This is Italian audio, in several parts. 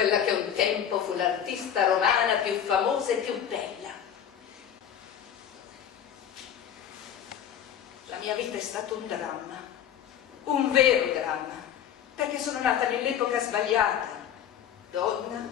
Quella che un tempo fu l'artista romana più famosa e più bella. La mia vita è stato un dramma, un vero dramma, perché sono nata nell'epoca sbagliata. Donna,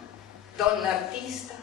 donna artista,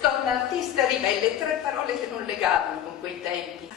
donna artista ribelle, tre parole che non legavano con quei tempi.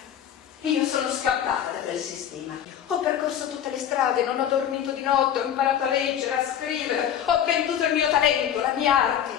Io sono scappata da quel sistema. Ho percorso tutte le strade, non ho dormito di notte, ho imparato a leggere, a scrivere, ho venduto il mio talento, la mia arte.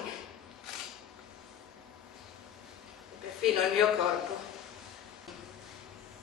E perfino il mio corpo.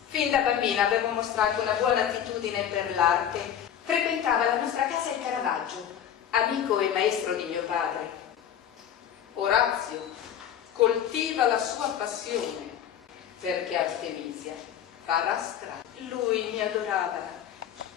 Fin da bambina avevo mostrato una buona attitudine per l'arte. Frequentava la nostra casa il Caravaggio, amico e maestro di mio padre. Orazio coltiva la sua passione perché Artemisia farà strada. Lui mi adorava,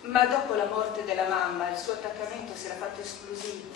ma dopo la morte della mamma il suo attaccamento si era fatto esclusivo,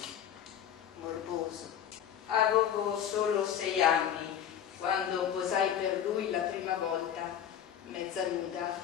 morboso. Avevo solo sei anni quando posai per lui la prima volta, mezza nuda,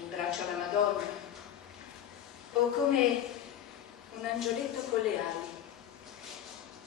in braccio alla Madonna, o come un angioletto con le ali.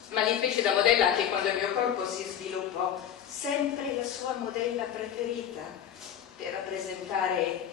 Ma li feci da modella anche quando il mio corpo si sviluppò, sempre la sua modella preferita, per rappresentare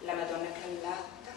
la Madonna Callatta,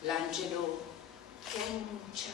l'angelo che annuncia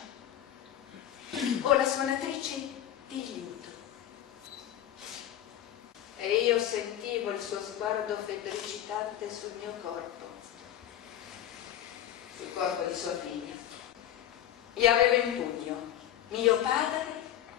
o la suonatrice di liuto. E io sentivo il suo sguardo febbricitante sul mio corpo, sul corpo di sua figlia. Io avevo in pugno mio padre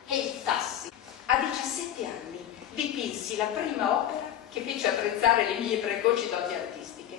e il Tassi. A 17 anni dipinsi la prima opera che fece apprezzare le mie precoci doti artistiche,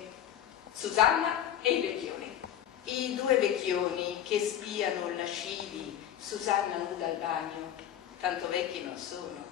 Susanna e i vecchioni. I due vecchioni che spiano lascivi Susanna nuda al bagno, tanto vecchi non sono,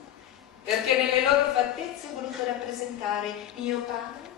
perché nelle loro fattezze ho voluto rappresentare mio padre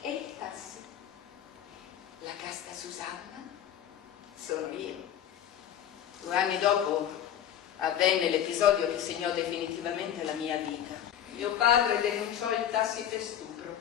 e il Tassi. La casta Susanna sono io. Due anni dopo avvenne l'episodio che segnò definitivamente la mia vita. Mio padre denunciò il Tassi per stupro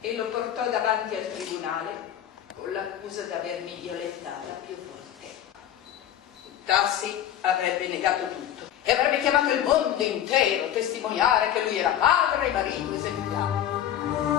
e lo portò davanti al tribunale con l'accusa di avermi violentata più volte. Il Tassi avrebbe negato tutto e avrebbe chiamato il mondo intero a testimoniare che lui era padre e marito esemplare.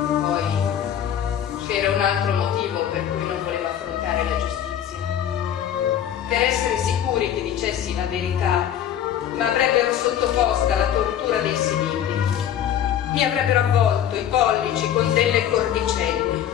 Poi c'era un altro motivo per cui non voleva affrontare la giustizia. Per essere sicuri che dicessi la verità, mi avrebbero sottoposta alla tortura dei civili mi avrebbero avvolto i pollici con delle cordicelle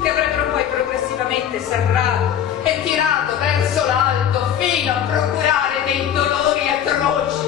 che avrebbero poi progressivamente serrato e tirato verso l'alto fino a procurare dei dolori atroci.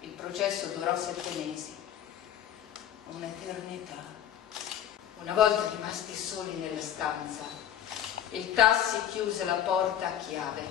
Il processo durò sette mesi, un'eternità. Una volta rimasti soli nella stanza, il Tassi chiuse la porta a chiave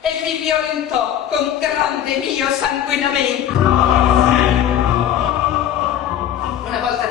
e mi violentò con grande mio sanguinamento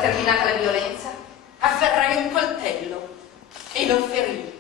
terminata la violenza, afferrai un coltello e lo ferì.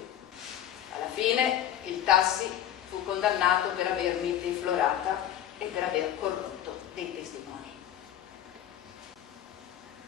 Alla fine il Tassi fu condannato per avermi deflorata e per aver corrotto dei testimoni.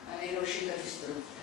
Ma ero uscita distrutta,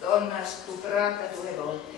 donna stuprata due volte.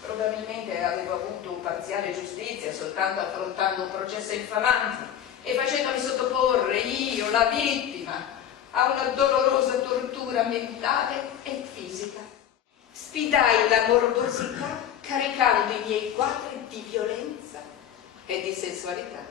Probabilmente avevo avuto un parziale giustizia soltanto affrontando un processo infamante e facendomi sottoporre io, la vittima, a una dolorosa tortura mentale e fisica. Sfidai la morbosità caricando i miei quadri di violenza e di sensualità.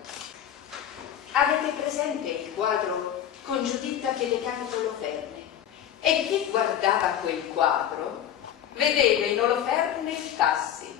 Avete presente il quadro con Giuditta che decapita Oloferne? E chi guardava quel quadro vedeva in Oloferne il Tassi,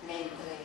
mentre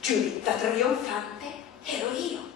Giuditta trionfante ero io.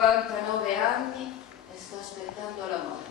59 anni e sto aspettando la morte.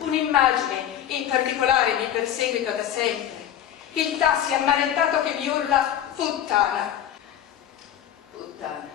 Un'immagine in particolare mi perseguita da sempre. Il tassi ammanettato che mi urla puttana. Puttana.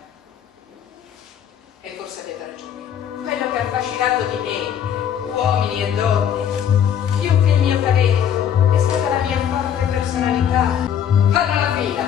E forse aveva ragione. Quello che ha affascinato di me, uomini e donne, più che il mio talento, è stata la mia forte personalità. Vanno alla fila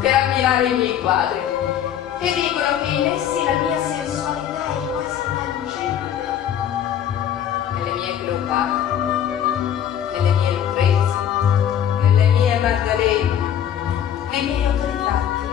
per ammirare i miei quadri e dicono che in essi la mia miei Cleopatra, nelle mie imprese, nelle mie Maddalene, nei miei autoritratti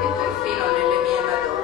e perfino nelle mie Madonne.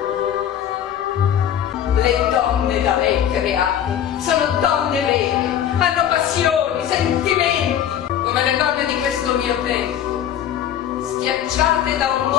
Le donne da me create sono donne vere, hanno passioni, sentimenti, come le donne di questo mio tempo, schiacciate da un mondo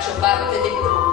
para chupar o tenebroso.